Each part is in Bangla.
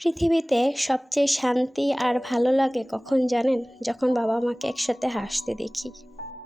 পৃথিবীতে সবচেয়ে শান্তি আর ভালো লাগে কখন জানেন? যখন বাবা মাকে একসাথে হাসতে দেখি।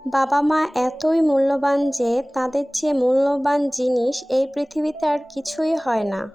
বাবা মা এতই মূল্যবান যে তাদের যে মূল্যবান জিনিস এই পৃথিবীতে আর কিছুই হয় না।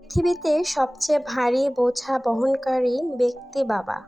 পৃথিবীতে সবচেয়ে ভারী বোঝা বহনকারী ব্যক্তি বাবা।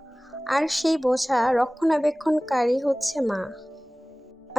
আর সেই বোঝা রক্ষণাবেক্ষণকারী হচ্ছে মা।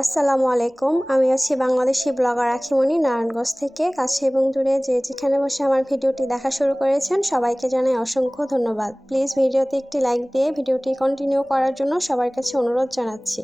আসসালামু আলাইকুম। আমি আছি বাংলাদেশি ব্লগার আখিমণি নারায়ণগঞ্জ থেকে, কাছে এবং দূরে যে যেখানে বসে আমার ভিডিওটি দেখা শুরু করেছেন, সবাইকে জানাই অসংখ্য ধন্যবাদ। প্লিজ ভিডিওতে একটি লাইক দিয়ে ভিডিওটি কন্টিনিউ করার জন্য সবার কাছে অনুরোধ জানাচ্ছি।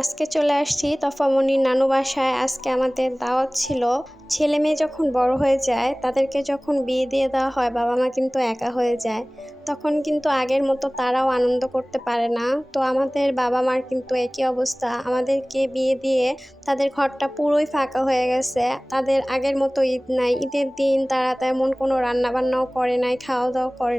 আজকে চলে আসছি তফামণির নানু বাসায়। আজকে আমাদের দাওয়াত ছিল ছেলে মেয়ে যখন বড় হয়ে যায়, তাদেরকে যখন বিয়ে দিয়ে দেওয়া হয়, বাবা মা কিন্তু একা হয়ে যায়, তখন কিন্তু আগের মতো তারাও আনন্দ করতে পারে না। তো আমাদের বাবা মার কিন্তু একই অবস্থা। আমাদেরকে বিয়ে দিয়ে তাদের ঘরটা পুরোই ফাঁকা হয়ে গেছে। তাদের আগের মতো ঈদ নাই। ঈদের দিন তারা তেমন কোনো রান্না বান্নাও করে নাই খাওয়া দাওয়া করে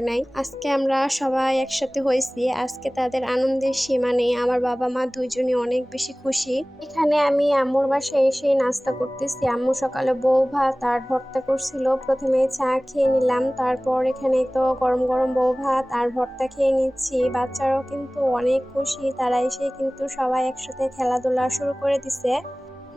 নাই। আজকে আমরা সবাই একসাথে হয়েছি। আজকে তাদের আনন্দের সীমা নেই। আমার বাবা মা দুইজনই অনেক বেশি খুশি। এখানে আমি আম্মুর বাসায় এসে নাস্তা করতেছি। আম্মু সকালে বউ ভাত আর ভর্তা করছিল। প্রথমে চা খেয়ে নিলাম, তারপর এখানে তো গরম গরম বউ ভাত আর ভর্তা খেয়ে নিচ্ছি। বাচ্চারাও কিন্তু অনেক খুশি, তারা এসে কিন্তু সবাই একসাথে খেলাধুলা শুরু করে দিছে।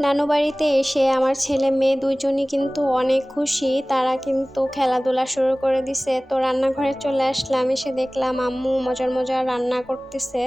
নানু বাড়িতে এসে আমার ছেলে মেয়ে দুইজনই কিন্তু অনেক খুশি, তারা কিন্তু খেলাধুলা শুরু করে দিছে। তো রান্নাঘরে চলে আসলাম, এসে দেখলাম আম্মু মজার মজার রান্না করতেছে।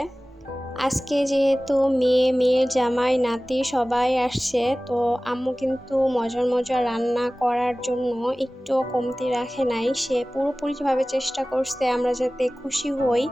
আজকে যেহেতু মেয়ে, মেয়ের জামাই, নাতি সবাই আসছে, তো আম্মু কিন্তু মজার মজার রান্না করার জন্য একটু কমতি রাখে নাই। সে পুরোপুরিভাবে চেষ্টা করছে আমরা যাতে খুশি হই।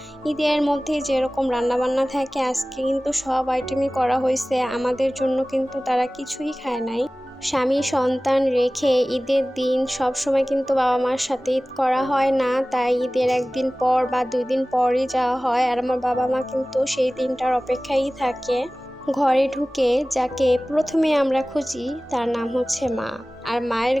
ঈদের মধ্যে যেরকম রান্নাবান্না থাকে, আজকে কিন্তু সব আইটেমই করা হয়েছে। আমাদের জন্য কিন্তু তারা কিছুই খায় নাই। স্বামী সন্তান রেখে ঈদের দিন সব সময় কিন্তু বাবা মার সাথে ঈদ করা হয় না। তাই ঈদের একদিন পর বা দুই দিন পরই যাওয়া হয়। আর আমার বাবা মা কিন্তু সেই দিনটার অপেক্ষায় থাকে। ঘরে ঢুকে যাকে প্রথমে আমরা খুঁজি, তার নাম হচ্ছে মা। আর মায়ের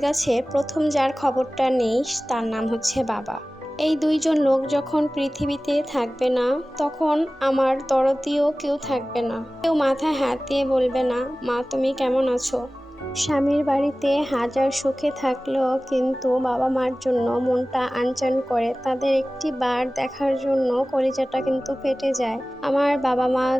কাছে প্রথম যার খবরটা নেই, তার নাম হচ্ছে বাবা। এই দুইজন লোক যখন পৃথিবীতে থাকবে না, তখন আমার দরদিও কেউ থাকবে না। কেউ মাথায় হাত দিয়ে বলবে না, মা, তুমি কেমন আছো? স্বামীর বাড়িতে হাজার সুখে থাকলেও কিন্তু বাবা মার জন্য মনটা আনচান করে। তাদের একটি বার দেখার জন্য কলিজাটা কিন্তু ফেটে যায়। আমার বাবা মা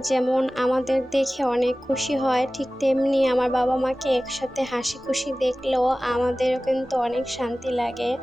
যেমন আমাদের দেখে অনেক খুশি হয়, ঠিক তেমনি আমার বাবা মাকে একসাথে হাসি খুশি দেখলেও আমাদেরও কিন্তু অনেক শান্তি লাগে।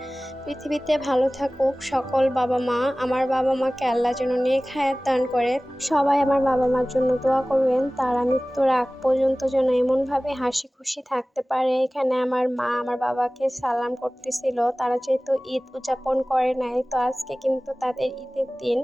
পৃথিবীতে ভালো থাকুক সকল বাবা মা আমার বাবা মাকে আল্লাহ যেন নেক হায়াত দান করে। সবাই আমার বাবা মার জন্য দোয়া করবেন। তারা মৃত্যুর আগ পর্যন্ত যেন এমনভাবে হাসি খুশি থাকতে পারে। এখানে আমার মা আমার বাবাকে সালাম করতেছিল। তারা যেহেতু ঈদ উদযাপন করে নাই, তো আজকে কিন্তু তাদের ঈদের দিন।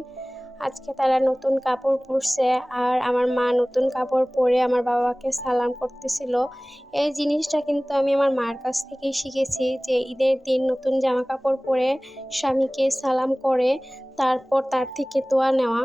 আজকে তারা নতুন কাপড় পরছে আর আমার মা নতুন কাপড় পরে আমার বাবাকে সালাম করতেছিল। এই জিনিসটা কিন্তু আমি আমার মার কাছ থেকেই শিখেছি যে ঈদের দিন নতুন জামা কাপড় পরে স্বামীকে সালাম করে, তারপর তার থেকে তোয়া নেওয়া।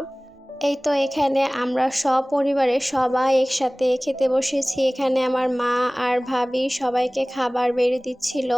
এই তো এখানে আমরা সপরিবারে সবাই একসাথে খেতে বসেছি। এখানে আমার মা আর ভাবি সবাইকে খাবার বেড়ে দিচ্ছিল।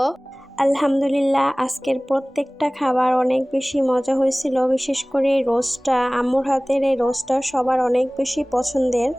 আলহামদুলিল্লাহ, আজকের প্রত্যেকটা খাবার অনেক বেশি মজা হয়েছিল। বিশেষ করে রোস্টটা, আম্মুর হাতের এই রোস্টটা সবার অনেক বেশি পছন্দের।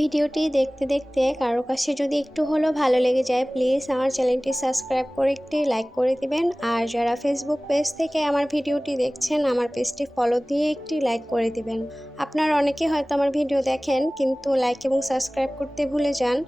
ভিডিওটি দেখতে দেখতে কারও কাছে যদি একটু হলেও ভালো লেগে যায় প্লিজ আমার চ্যানেলটি সাবস্ক্রাইব করে একটি লাইক করে দিবেন। আর যারা ফেসবুক পেজ থেকে আমার ভিডিওটি দেখছেন, আমার পেজটি ফলো দিয়ে একটি লাইক করে দিবেন। আপনারা অনেকে হয়তো আমার ভিডিও দেখেন, কিন্তু লাইক এবং সাবস্ক্রাইব করতে ভুলে যান।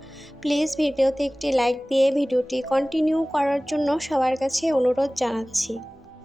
প্লিজ ভিডিওতে একটি লাইক দিয়ে ভিডিওটি কন্টিনিউ করার জন্য সবার কাছে অনুরোধ জানাচ্ছি।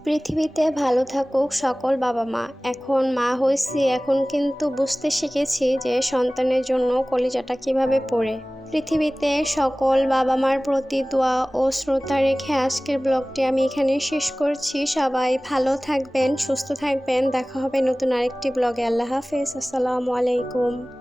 পৃথিবীতে ভালো থাকুক সকল বাবা মা। এখন মা হয়েছি, এখন কিন্তু বুঝতে শিখেছি যে সন্তানের জন্য কলিজাটা কীভাবে পড়ে। পৃথিবীতে সকল বাবা মার প্রতি দোয়া ও শ্রোতা রেখে আজকের ব্লগটি আমি এখানে শেষ করছি। সবাই ভালো থাকবেন, সুস্থ থাকবেন। দেখা হবে নতুন আরেকটি ব্লগে। আল্লাহ হাফেজ। আসসালামু আলাইকুম।